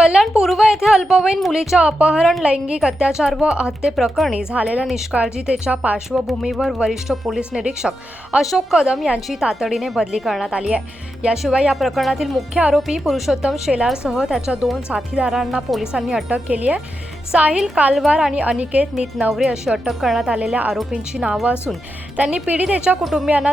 कल्याण पूर्व येथे अल्पवयीन मुलीच्या अपहरण लैंगिक अत्याचार व हत्येप्रकरणी झालेल्या निष्काळजीतेच्या पार्श्वभूमीवर वरिष्ठ पोलीस निरीक्षक अशोक कदम यांची तातडीने बदली करण्यात आली आहे. याशिवाय या प्रकरणातील मुख्य आरोपी पुरुषोत्तम शेलारसह त्याच्या दोन साथीदारांना पोलिसांनी अटक केली आहे. साहिल कालवार आणि अनिकेत नीत नवरे अशी अटक करण्यात आलेल्या आरोपींची नावं असून त्यांनी पीडितेच्या कुटुंबियांना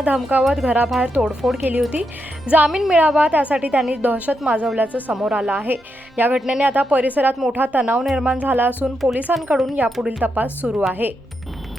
धमकावत घराबाहेर तोडफोड केली होती. जामीन मिळावा त्यासाठी त्यांनी दहशत माजवल्याचं समोर आलं आहे. या घटनेने आता परिसरात मोठा तणाव निर्माण झाला असून पोलिसांकडून यापुढील तपास सुरू आहे.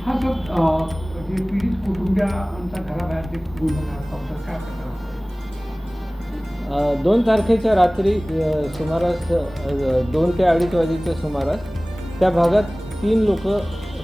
हा दोन तारखेच्या रात्री सुमारास दोन ते अडीच वाजेच्या सुमारास त्या भागात तीन लोक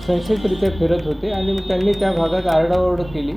संशयितरित्या फिरत होते आणि त्यांनी त्या भागात आरडाओरड केली.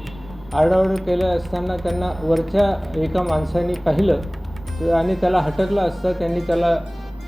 आरडाओरड केलं असताना त्यांना वरच्या एका माणसाने पाहिलं आणि त्याला हटकलं असता त्यांनी त्याला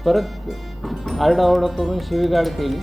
परत आरडाओरड करून शिवीगाळ केली.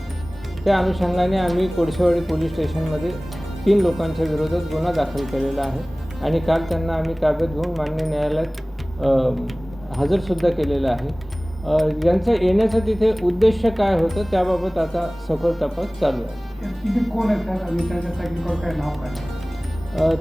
त्या अनुषंगाने आम्ही कोळशेवाडी पोलीस स्टेशनमध्ये तीन लोकांच्या विरोधात गुन्हा दाखल केलेला आहे आणि काल त्यांना आम्ही ताब्यात घेऊन मान्य न्यायालयात हजरसुद्धा केलेलं आहे. यांचं येण्याचं तिथे उद्देश काय होतं त्याबाबत आता सखोल तपास चालू आहे.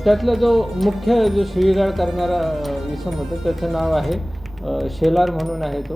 त्यातला जो मुख्य जो शिवीगाळ करणारा इसम होतं त्याचं नाव आहे शेलार म्हणून आहे तो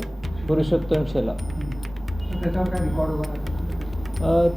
पुरुषोत्तम शेलार.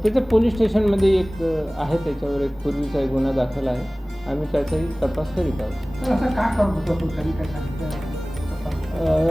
त्याचं पोलीस स्टेशनमध्ये एक आहे त्याच्यावर एक पूर्वीचा एक गुन्हा दाखल आहे. आम्ही त्याचाही तपास करीत आहोत.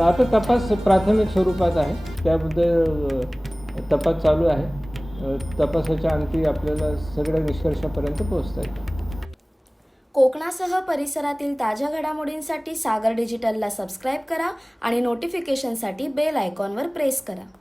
आता तपास प्राथमिक स्वरूपात आहे. त्याबद्दल तपास चालू आहे. तपासाच्या अंती आपल्याला सगळ्या निष्कर्षापर्यंत पोहोचता येईल. कोकणासह परिसरातील ताज्या घडामोडींसाठी सागर डिजिटलला सबस्क्राईब करा आणि नोटिफिकेशनसाठी बेल आयकॉनवर प्रेस करा.